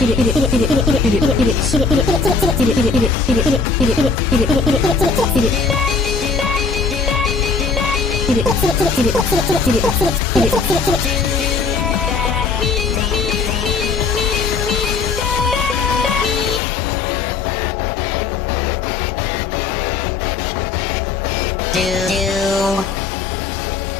guys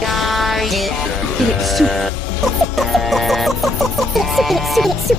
guys.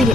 いる